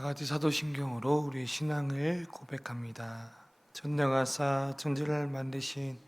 다 같이 사도신경으로 우리의 신앙을 고백합니다. 전능하사 천지를 만드신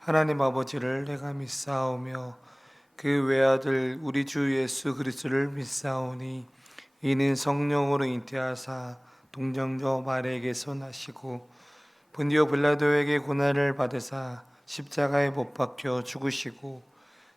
하나님 아버지를 내가 믿사오며 그 외아들 우리 주 예수 그리스도를 믿사오니 이는 성령으로 잉태하사 동정저 마리에게서 나시고 본디오 빌라도에게 고난을 받으사 십자가에 못 박혀 죽으시고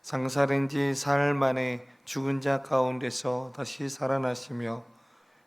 상살인 지 사흘 만에 죽은 자 가운데서 다시 살아나시며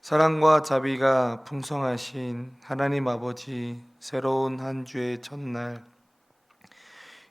사랑과 자비가 풍성하신 하나님 아버지 새로운 한 주의 첫날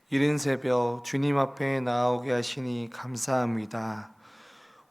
이른 새벽 주님 앞에 나오게 하시니 감사합니다.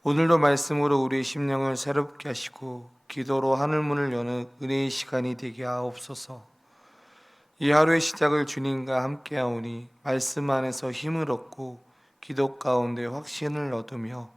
오늘도 말씀으로 우리의 심령을 새롭게 하시고 기도로 하늘문을 여는 은혜의 시간이 되게 하옵소서. 이 하루의 시작을 주님과 함께하오니 말씀 안에서 힘을 얻고 기도 가운데 확신을 얻으며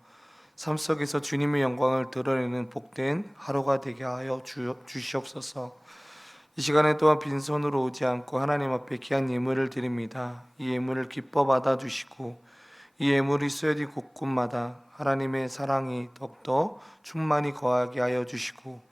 삶 속에서 주님의 영광을 드러내는 복된 하루가 되게 하여 주, 주시옵소서. 이 시간에 또한 빈손으로 오지 않고 하나님 앞에 귀한 예물을 드립니다. 이 예물을 기뻐 받아 주시고 이 예물이 쏘여진 곳곳마다 하나님의 사랑이 더욱더 충만히 거하게 하여 주시고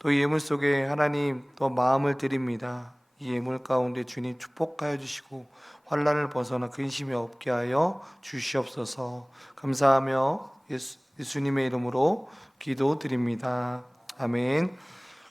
또 이 예물 속에 하나님 또 마음을 드립니다. 이 예물 가운데 주님 축복하여 주시고 환란을 벗어나 근심이 없게 하여 주시옵소서. 감사하며 예수, 예수님의 이름으로 기도드립니다. 아멘.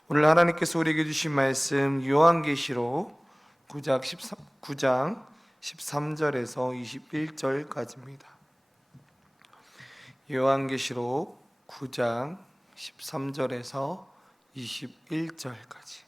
오늘 하나님께서 우리에게 주신 말씀 요한계시록 9장 13, 9장 13절에서 21절까지입니다. 요한계시록 9장 13절에서 21절까지.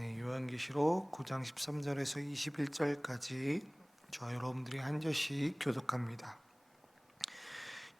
네, 요한계시록 9장 13절에서 21절까지 저 여러분들이 한 절씩 교독합니다.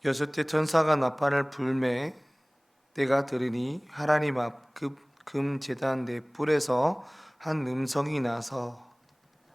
여섯째 천사가 나팔을 불매 내가 들으니 하나님 앞금 제단 내 뿔에서 한 음성이 나서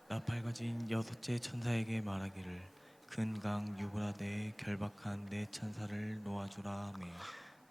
나팔 가진 여섯째 천사에게 말하기를 근강 유브라데에 결박한 내 천사를 놓아주라 하며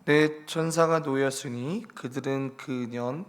내 천사가 놓였으니 그들은 그년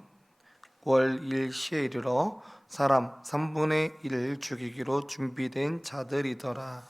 월 일시에 이르러 사람 3분의 1을 죽이기로 준비된 자들이더라.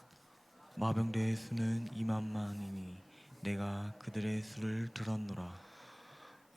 마병대의 수는 이만만이니 내가 그들의 수를 들었노라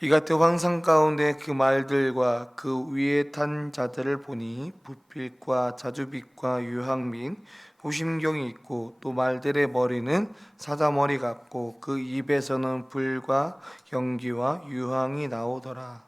이 같은 환상 가운데 그 말들과 그 위에 탄 자들을 보니 불빛과 자주빛과 유황민 호심경이 있고 또 말들의 머리는 사자머리 같고 그 입에서는 불과 연기와 유황이 나오더라.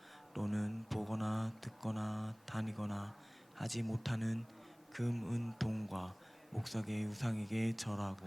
또는 보거나 듣거나 다니거나 하지 못하는 금, 은, 동과 목석의 우상에게 절하고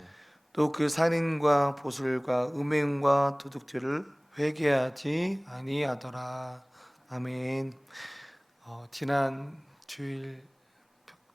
또 그 살인과 보술과 음행과 도둑질을 회개하지 아니하더라. 아멘. 어, 지난 주일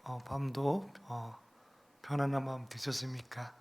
어, 밤도 어, 편안한 마음 되셨습니까?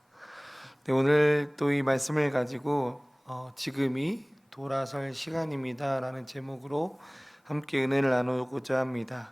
네, 오늘 또 이 말씀을 가지고 어, 지금이 돌아설 시간입니다라는 제목으로 함께 은혜를 나누고자 합니다.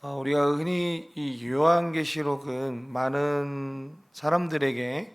어, 우리가 흔히 이 요한계시록은 많은 사람들에게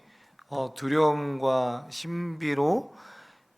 어, 두려움과 신비로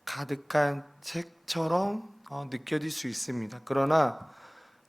가득한 책처럼 어, 느껴질 수 있습니다. 그러나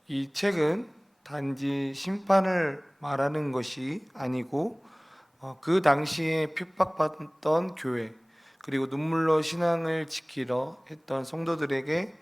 이 책은 단지 심판을 말하는 것이 아니고 어, 그 당시에 핍박받던 교회 그리고 눈물로 신앙을 지키려 했던 성도들에게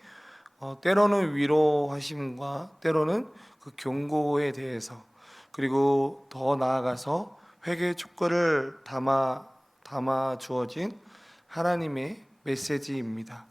어, 때로는 위로하심과 때로는 그 경고에 대해서 그리고 더 나아가서 회개 촉구를 담아 담아 주어진 하나님의 메시지입니다.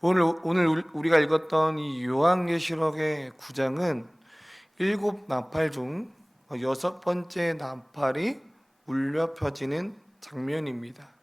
오늘 오늘 우리- 우리가 읽었던 이 요한계시록의 9장은 일곱 나팔 중 여섯 번째 나팔이 울려 펴지는 장면입니다.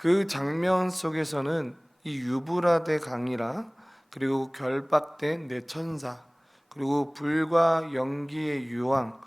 그 장면 속에서는 이 유브라데 강이라 그리고 결박된 네 천사 그리고 불과 연기의 유황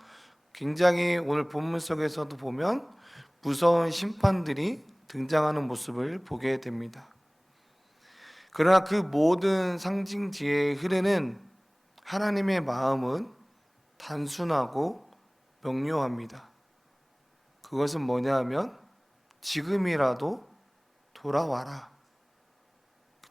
굉장히 오늘 본문 속에서도 보면 무서운 심판들이 등장하는 모습을 보게 됩니다. 그러나 그 모든 상징지에 흐르는 하나님의 마음은 단순하고 명료합니다. 그것은 뭐냐 하면 지금이라도 돌아와라.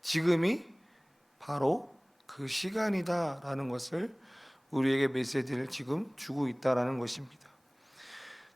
지금이 바로 그 시간이다라는 것을 우리에게 메시지를 지금 주고 있다라는 것입니다.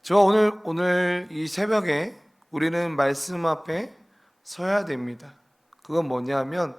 저 오늘 오늘 이 새벽에 우리는 말씀 앞에 서야 됩니다. 그건 뭐냐면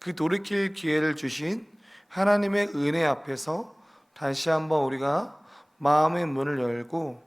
그 돌이킬 기회를 주신 하나님의 은혜 앞에서 다시 한번 우리가 마음의 문을 열고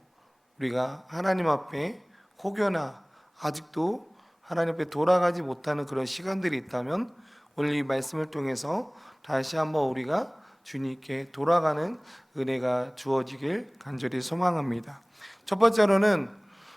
우리가 하나님 앞에 혹여나 아직도 하나님 앞에 돌아가지 못하는 그런 시간들이 있다면 오늘 이 말씀을 통해서 다시 한번 우리가 주님께 돌아가는 은혜가 주어지길 간절히 소망합니다. 첫 번째로는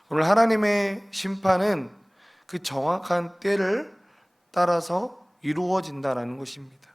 오늘 하나님의 심판은 그 정확한 때를 따라서 이루어진다라는 것입니다.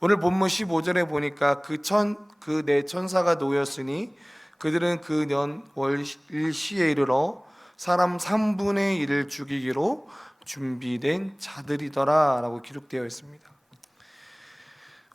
오늘 본문 15절에 보니까 그 천 그 네 천사가 놓였으니 그들은 그 년 월일시에 이르러 사람 3분의 1을 죽이기로 준비된 자들이더라라고 기록되어 있습니다.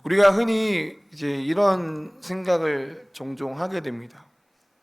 우리가 흔히 이제 이런 생각을 종종 하게 됩니다.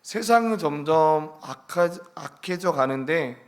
세상은 점점 악하, 악해져 가는데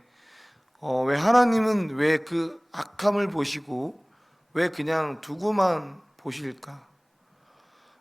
어, 왜 하나님은 왜 그 악함을 보시고 왜 그냥 두고만 보실까?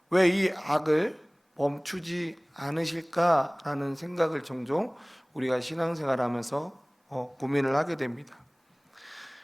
왜 이 악을 멈추지 않으실까라는 생각을 종종 우리가 신앙생활하면서 어, 고민을 하게 됩니다.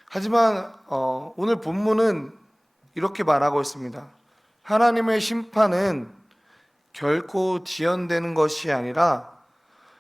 하지만 어, 오늘 본문은 이렇게 말하고 있습니다. 하나님의 심판은 결코 지연되는 것이 아니라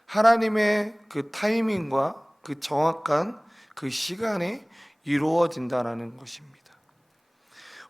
하나님의 그 타이밍과 그 정확한 그 시간에 이루어진다라는 것입니다.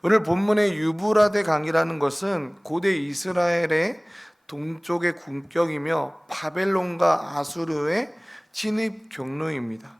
오늘 본문의 유브라데 강이라는 것은 고대 이스라엘의 동쪽의 국격이며 바벨론과 아수르의 진입 경로입니다.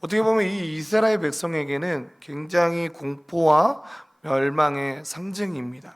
어떻게 보면 이 이스라엘 백성에게는 굉장히 공포와 멸망의 상징입니다.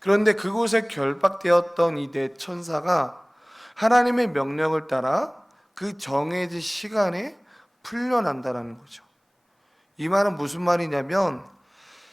그런데 그곳에 결박되었던 이 네 천사가 하나님의 명령을 따라 그 정해진 시간에 풀려난다라는 거죠. 이 말은 무슨 말이냐면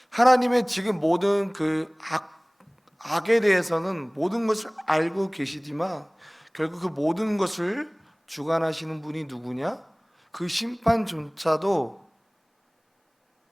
하나님의 지금 모든 그 악, 악에 대해서는 모든 것을 알고 계시지만 결국 그 모든 것을 주관하시는 분이 누구냐? 그 심판조차도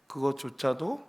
그것조차도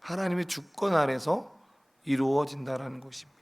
하나님의 주권 아래서 이루어진다라는 것입니다.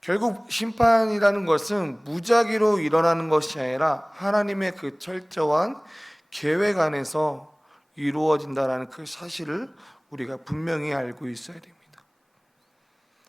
결국 심판이라는 것은 무작위로 일어나는 것이 아니라 하나님의 그 철저한 계획 안에서 이루어진다라는 그 사실을 우리가 분명히 알고 있어야 됩니다.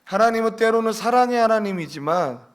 하나님은 때로는 사랑의 하나님이지만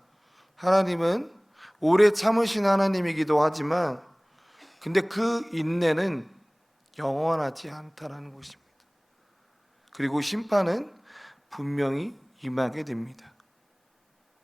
하나님은 오래 참으신 하나님이기도 하지만 근데 그 인내는 영원하지 않다라는 것입니다. 그리고 심판은 분명히 임하게 됩니다.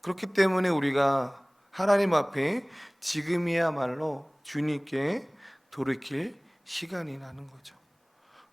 그렇기 때문에 우리가 하나님 앞에 지금이야말로 주님께 돌이킬 시간이 나는 거죠.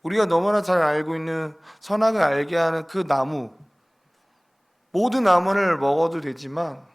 우리가 너무나 잘 알고 있는 선악을 알게 하는 그 나무 모든 나무를 먹어도 되지만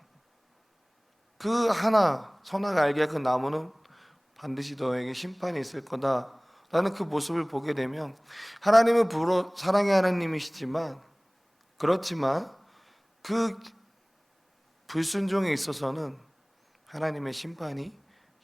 그 하나 선악을 알게 한그 나무는 반드시 너에게 심판이 있을 거다 라는 그 모습을 보게 되면 하나님은 부러 사랑의 하나님이시지만 그렇지만 그 불순종에 있어서는 하나님의 심판이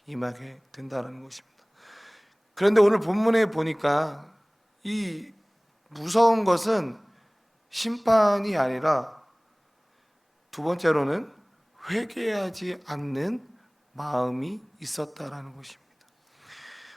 임하게 된다는 것입니다. 그런데 오늘 본문에 보니까 이 무서운 것은 심판이 아니라 두 번째로는 회개하지 않는 마음이 있었다라는 것입니다.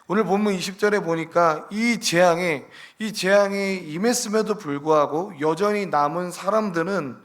오늘 본문 20절에 보니까 이 재앙에 이 재앙에 임했음에도 불구하고 여전히 남은 사람들은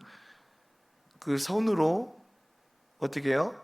그 손으로 어떻게 해요?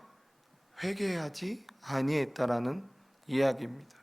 회개하지 아니했다라는 이야기입니다.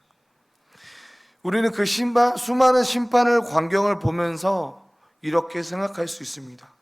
우리는 그 심판, 수많은 심판을 광경을 보면서 이렇게 생각할 수 있습니다.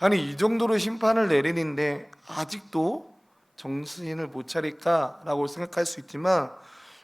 아니 이 정도로 심판을 내리는데 아직도 정신을 못 차릴까라고 생각할 수 있지만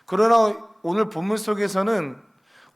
그러나 오늘 본문 속에서는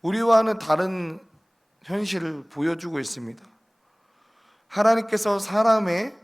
우리와는 다른 현실을 보여주고 있습니다. 하나님께서 사람의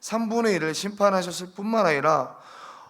3분의 1을 심판하셨을 뿐만 아니라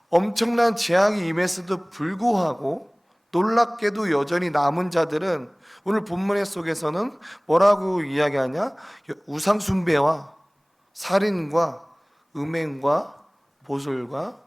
엄청난 재앙이 임했음에도 불구하고 놀랍게도 여전히 남은 자들은 오늘 본문 속에서는 뭐라고 이야기하냐? 우상 숭배와 살인과 음행과 보술과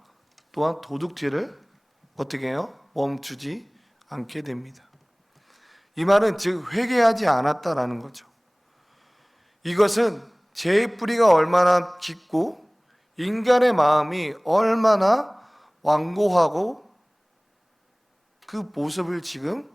또한 도둑질을 어떻게 해요? 멈추지 않게 됩니다. 이 말은 즉 회개하지 않았다라는 거죠. 이것은 죄의 뿌리가 얼마나 깊고 인간의 마음이 얼마나 완고하고 그 모습을 지금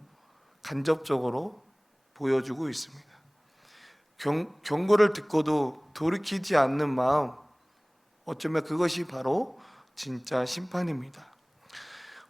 간접적으로 보여주고 있습니다. 경, 경고를 듣고도 돌이키지 않는 마음, 어쩌면 그것이 바로 진짜 심판입니다.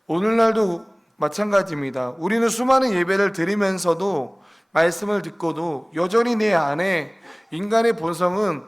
오늘날도 마찬가지입니다. 우리는 수많은 예배를 드리면서도 말씀을 듣고도 여전히 내 안에 인간의 본성은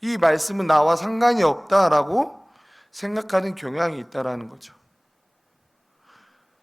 이 말씀은 나와 상관이 없다라고 생각하는 경향이 있다라는 거죠.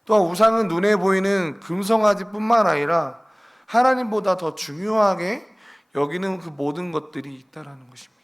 또한 우상은 눈에 보이는 금성아지뿐만 아니라 하나님보다 더 중요하게 여기는 그 모든 것들이 있다라는 것입니다.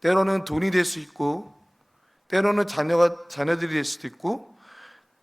때로는 돈이 될 수 있고, 때로는 자녀가 자녀들이 될 수도 있고,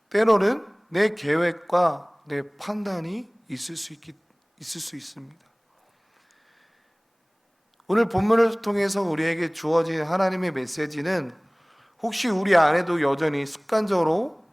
때로는 내 계획과 내 판단이 있을 수 있기, 있을 수 있습니다. 오늘 본문을 통해서 우리에게 주어진 하나님의 메시지는 혹시 우리 안에도 여전히 습관적으로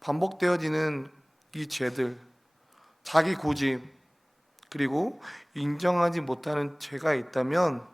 반복되어지는 이 죄들, 자기 고집, 그리고 인정하지 못하는 죄가 있다면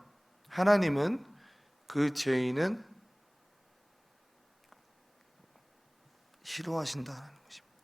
하나님은 그 죄인은 싫어하신다는 것입니다.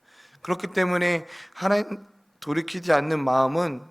그렇기 때문에 하나님 돌이키지 않는 마음은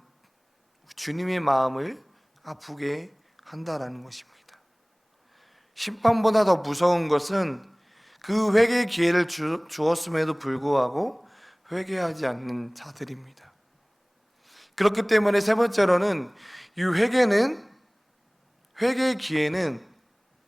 주님의 마음을 아프게 한다라는 것입니다. 심판보다 더 무서운 것은 그 회개의 기회를 주, 주었음에도 불구하고 회개하지 않는 자들입니다. 그렇기 때문에 세 번째로는 이 회개는 회개의 기회는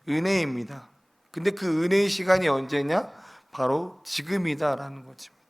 은혜입니다. 근데 그 은혜의 시간이 언제냐? 바로 지금이다라는 것입니다.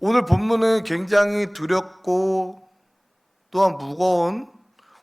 오늘 본문은 굉장히 두렵고 또한 무거운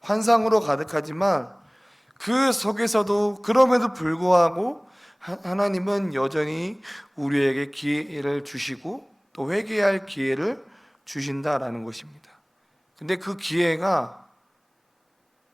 환상으로 가득하지만 그 속에서도 그럼에도 불구하고 하- 하나님은 여전히 우리에게 기회를 주시고 또 회개할 기회를 주신다라는 것입니다. 근데 그 기회가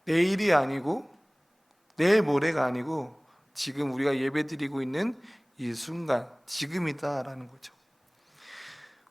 내일이 아니고 내일 모레가 아니고 지금 우리가 예배드리고 있는 이 순간 지금이다라는 거죠.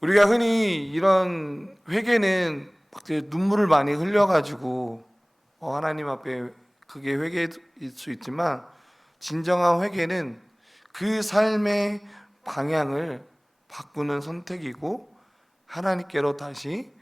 우리가 흔히 이런 회개는 눈물을 많이 흘려가지고 어, 하나님 앞에 그게 회개일 수 있지만 진정한 회개는 그 삶의 방향을 바꾸는 선택이고 하나님께로 다시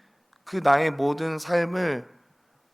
그 나의 모든 삶을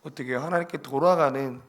어떻게? 하나님께 돌아가는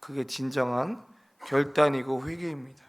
그게 진정한 결단이고 회개입니다.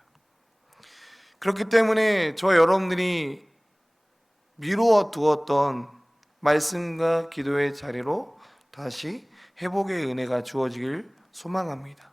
그렇기 때문에 저 여러분들이 미루어 두었던 말씀과 기도의 자리로 다시 회복의 은혜가 주어지길 소망합니다.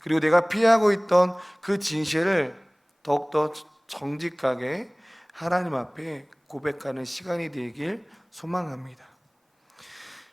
그리고 내가 피하고 있던 그 진실을 더욱더 정직하게 하나님 앞에 고백하는 시간이 되길 소망합니다.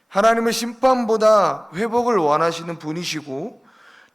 하나님은 심판보다 회복을 원하시는 분이시고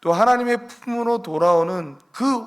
또 하나님의 품으로 돌아오는 그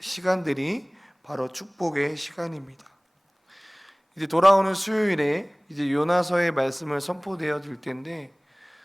시간들이 바로 축복의 시간입니다. 이제 돌아오는 수요일에 이제 요나서의 말씀을 선포되어 줄 텐데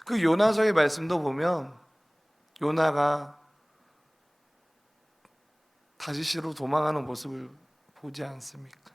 그 요나서의 말씀도 보면 요나가 다시시로 도망하는 모습을 보지 않습니까?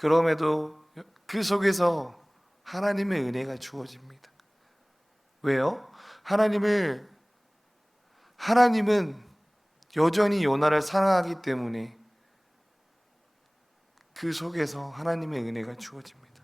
그럼에도 그 속에서 하나님의 은혜가 주어집니다. 왜요? 하나님을 하나님은 여전히 요나를 사랑하기 때문에 그 속에서 하나님의 은혜가 주어집니다.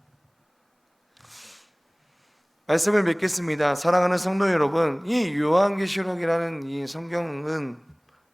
말씀을 맺겠습니다. 사랑하는 성도 여러분, 이 요한계시록이라는 이 성경은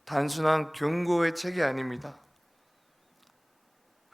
단순한 경고의 책이 아닙니다.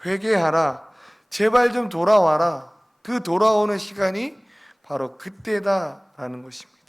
회개하라. 제발 좀 돌아와라. 그 돌아오는 시간이 바로 그때다라는 것입니다.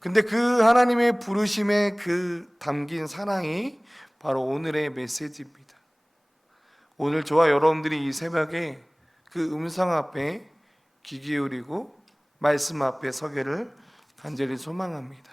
근데 그 하나님의 부르심에 그 담긴 사랑이 바로 오늘의 메시지입니다. 오늘 저와 여러분들이 이 새벽에 그 음성 앞에 귀 기울이고 말씀 앞에 서기를 간절히 소망합니다.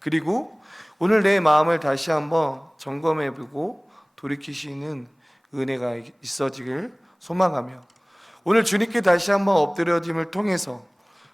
그리고 오늘 내 마음을 다시 한번 점검해 보고 돌이키시는 은혜가 있어지길 소망하며 오늘 주님께 다시 한번 엎드려짐을 통해서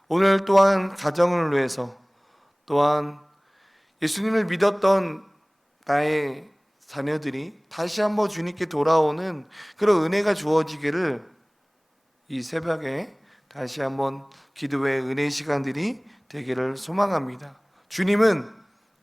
오늘 또한 가정을 위해서 또한 예수님을 믿었던 나의 자녀들이 다시 한번 주님께 돌아오는 그런 은혜가 주어지기를 이 새벽에 다시 한번 기도의 은혜 시간들이 되기를 소망합니다. 주님은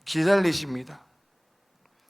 기다리십니다.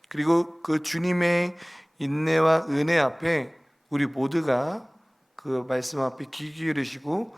그리고 그 주님의 인내와 은혜 앞에 우리 모두가 그 말씀 앞에 귀 기울이시고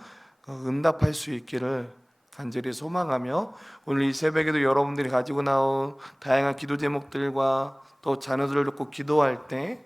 어, 응답할 수 있기를 간절히 소망하며 오늘 이 새벽에도 여러분들이 가지고 나온 다양한 기도 제목들과 또 자녀들을 놓고 기도할 때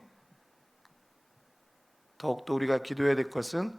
더욱더 우리가 기도해야 될 것은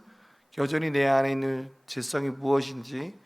여전히 내 안에 있는 질성이 무엇인지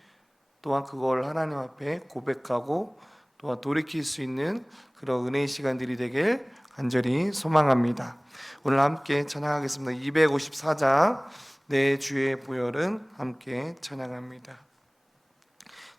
또한 그걸 하나님 앞에 고백하고 또한 돌이킬 수 있는 그런 은혜의 시간들이 되길 간절히 소망합니다. 오늘 함께 찬양하겠습니다. 254장 내 주의 보혈은 함께 찬양합니다.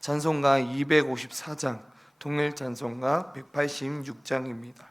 찬송가 254장 동일 찬송가 186장입니다.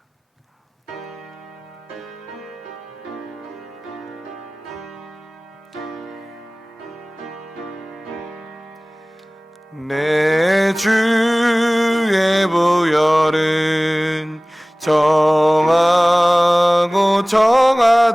내 주의 보혈은 정하고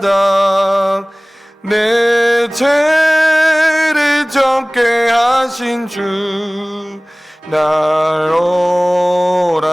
정하다 내 죄를 적게 하신 주 날 오라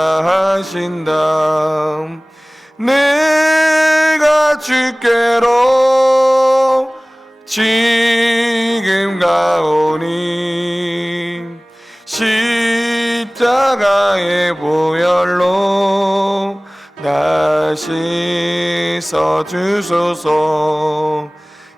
하신다 내가 주께로 지금 가오니 십자가의 보혈로 나 씻어 주소서.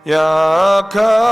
약하고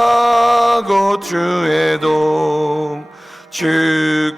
주에도 주께로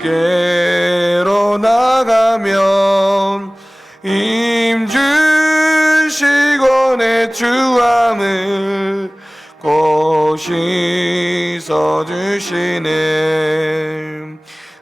나가면 임주시고 내 주함을 곧 씻어 주시네.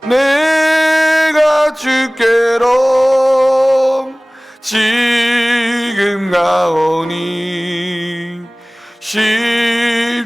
내가 주께로 가오니 십자가의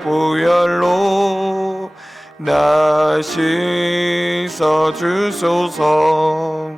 보혈로 나 씻어 주소서.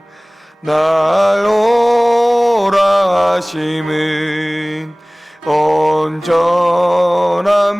날 오라 하심은 온전한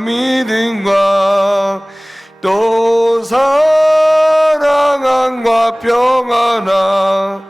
믿음과 또 사랑함과 평안함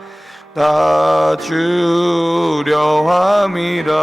다주 려 함이라.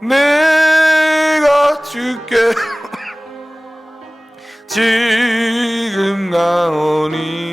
내가 주께 지금 가오니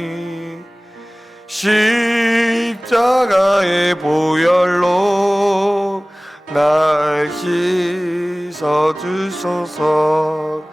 십자가의 보혈로 날 씻어 주소서.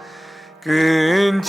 근죄인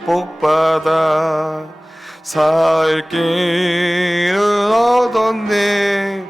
복받아 살 길을 얻었네.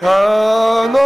한없이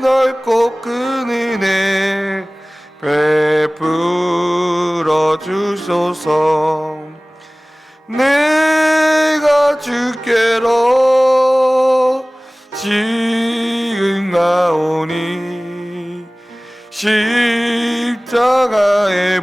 넓고 큰 은혜 베풀어 주소서. 내가 주께로 지금 가오니 십자가의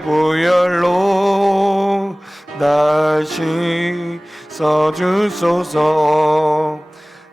보혈로 날씻 어 주소서.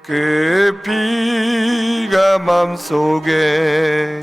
그 피가 맘속에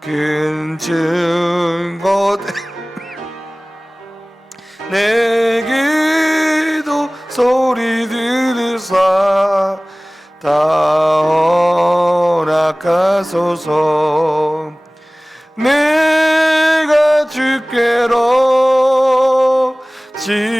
큰 증거 내 기도 소리 들으사 다 허락하소서. 내가 주께로 지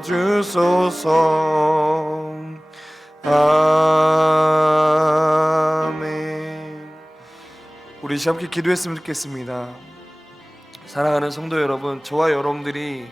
주소서. 아멘. 우리 함께 기도했으면 좋겠습니다. 사랑하는 성도 여러분 저와 여러분들이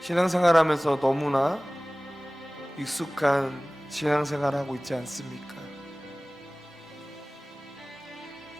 신앙생활하면서 너무나 익숙한 신앙생활하고 있지 않습니까?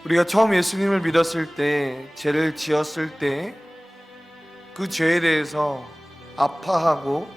우리가 처음 예수님을 믿었을 때, 죄를 지었을 때, 그 죄에 대해서 아파하고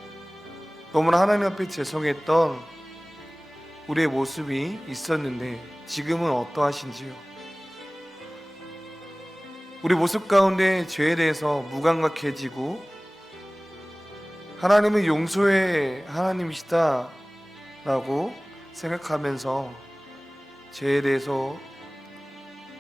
너무나 하나님 앞에 죄송했던 우리의 모습이 있었는데 지금은 어떠하신지요? 우리 모습 가운데 죄에 대해서 무감각해지고 하나님은 용서의 하나님이시다라고 생각하면서 죄에 대해서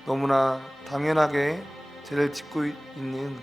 너무나 당연하게 죄를 짓고 있는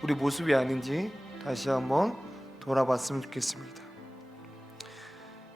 우리 모습이 아닌지 다시 한번 돌아봤으면 좋겠습니다.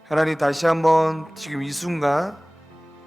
하나님 다시 한번 지금 이 순간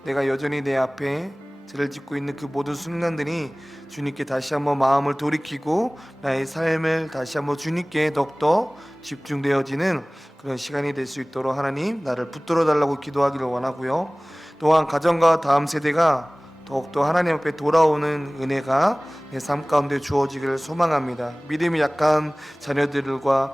내가 여전히 내 앞에 죄를 짓고 있는 그 모든 순간들이 주님께 다시 한번 마음을 돌이키고 나의 삶을 다시 한번 주님께 더욱더 집중되어지는 그런 시간이 될 수 있도록 하나님 나를 붙들어 달라고 기도하기를 원하고요. 또한 가정과 다음 세대가 더욱더 하나님 앞에 돌아오는 은혜가 내 삶 가운데 주어지기를 소망합니다. 믿음이 약한 자녀들과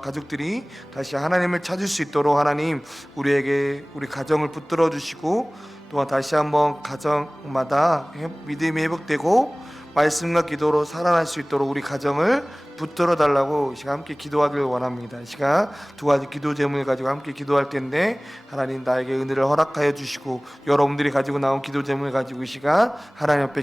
가족들이 다시 하나님을 찾을 수 있도록 하나님 우리에게 우리 가정을 붙들어 주시고 또한 다시 한번 가정마다 회- 믿음이 회복되고 말씀과 기도로 살아날 수 있도록 우리 가정을 붙들어 달라고 이 시간 함께 기도하기를 원합니다. 이 시간 두 가지 기도 제목을 가지고 함께 기도할 텐데 하나님 나에게 은혜를 허락하여 주시고 여러분들이 가지고 나온 기도 제목을 가지고 이 시간 하나님 앞에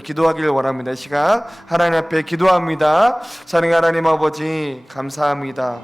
기도하기를 원합니다. 이 시간 하나님 앞에 기도합니다. 사랑의 하나님 아버지 감사합니다.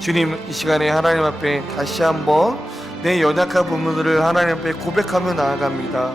주님 이 시간에 하나님 앞에 다시 한번 내 연약한 부분들을 하나님 앞에 고백하며 나아갑니다.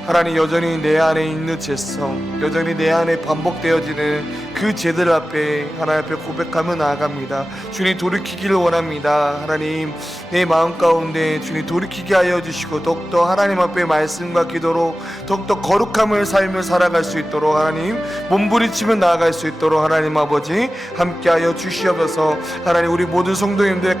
하나님 여전히 내 안에 있는 죄성, 여전히 내 안에 반복되어지는 그 죄들 앞에 하나님 앞에 고백하며 나아갑니다. 주님 돌이키기를 원합니다. 하나님 내 마음 가운데 주님 돌이키게 하여 주시고 더욱더 하나님 앞에 말씀과 기도로 더욱더 거룩함을 삶을 살아갈 수 있도록 하나님 몸부리치며 나아갈 수 있도록 하나님 아버지 함께하여 주시옵소서. 하나님 우리 모든 성도님들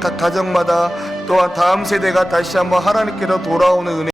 각 가정마다 또한 다음 세대가 다시 한번 하나님께로 돌아오는 은혜.